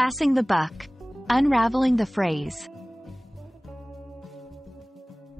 Passing the buck. Unraveling the phrase.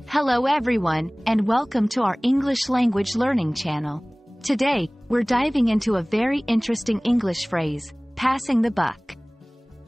Hello everyone, and welcome to our English language learning channel. Today, we're diving into a very interesting English phrase, passing the buck.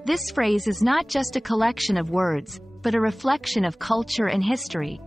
This phrase is not just a collection of words, but a reflection of culture and history.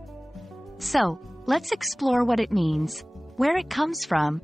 So, let's explore what it means, where it comes from,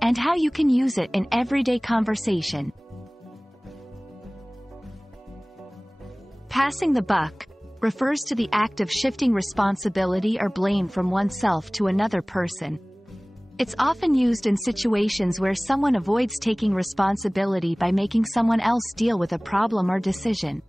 and how you can use it in everyday conversation. Passing the buck refers to the act of shifting responsibility or blame from oneself to another person. It's often used in situations where someone avoids taking responsibility by making someone else deal with a problem or decision.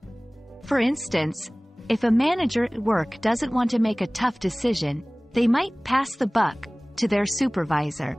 For instance, if a manager at work doesn't want to make a tough decision, they might pass the buck to their supervisor.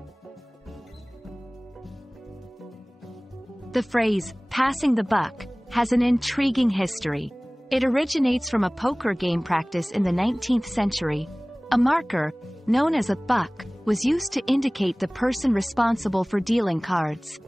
The phrase, passing the buck, has an intriguing history. It originates from a poker game practice in the 19th century. A marker, known as a buck, was used to indicate the person responsible for dealing cards.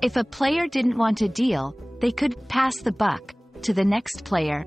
If a player didn't want to deal, they could pass the buck to the next player.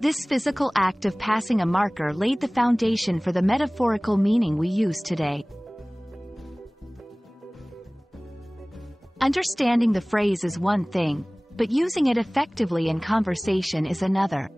This physical act of passing a marker laid the foundation for the metaphorical meaning we use today. Understanding the phrase is one thing, but using it effectively in conversation is another.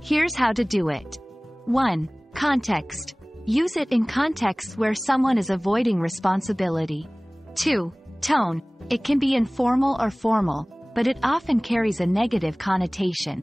Here's how to do it. 1. Context. Use it in contexts where someone is avoiding responsibility. 2. Tone. It can be informal or formal, but it often carries a negative connotation.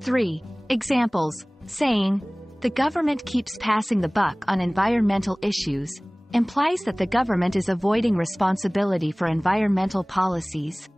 3. Examples. Saying, the government keeps passing the buck on environmental issues, implies that the government is avoiding responsibility for environmental policies.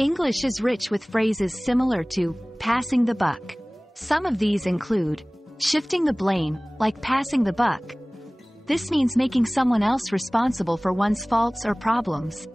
English is rich with phrases similar to passing the buck. Some of these include shifting the blame, like passing the buck. This means making someone else responsible for one's faults or problems.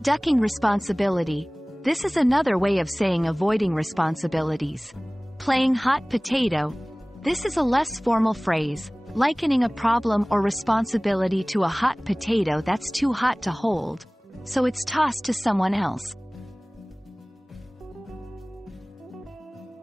Ducking responsibility. This is another way of saying avoiding responsibilities. Playing hot potato. This is a less formal phrase, likening a problem or responsibility to a hot potato that's too hot to hold, so it's tossed to someone else.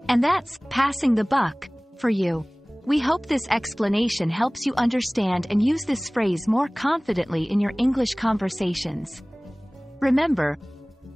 And that's passing the buck for you. We hope this explanation helps you understand and use this phrase more confidently in your English conversations. Remember,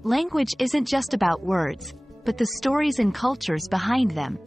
language isn't just about words, but the stories and cultures behind them.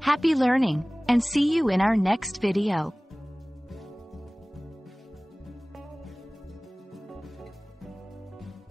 Happy learning, and see you in our next video.